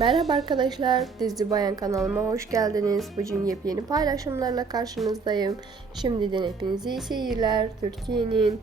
Merhaba arkadaşlar, Dizi Bayan kanalıma hoş geldiniz. Bugün yepyeni paylaşımlarla karşınızdayım. Şimdiden hepinize iyi seyirler. Türkiye'nin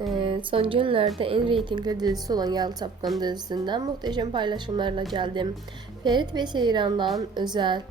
e, son günlerde en reytingli dizisi olan Yalı Çapkın dizisinden muhteşem paylaşımlarla geldim. Ferit ve Seyran'dan özel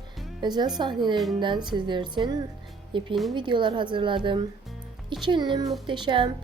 özel sahnelerinden sizler için yepyeni videolar hazırladım. İkilinin muhteşem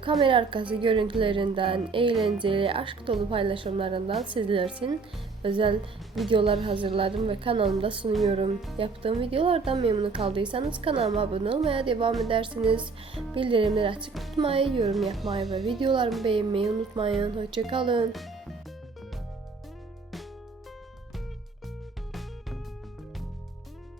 kamera arkası görüntülerinden, eğlenceli, aşk dolu paylaşımlarından sizler için özel videolar hazırladım ve kanalımda sunuyorum. Yaptığım videolardan memnun kaldıysanız kanalıma abone olmaya devam edersiniz. Bildirimleri açık tutmayı, yorum yapmayı ve videolarımı beğenmeyi unutmayın. Hoşçakalın.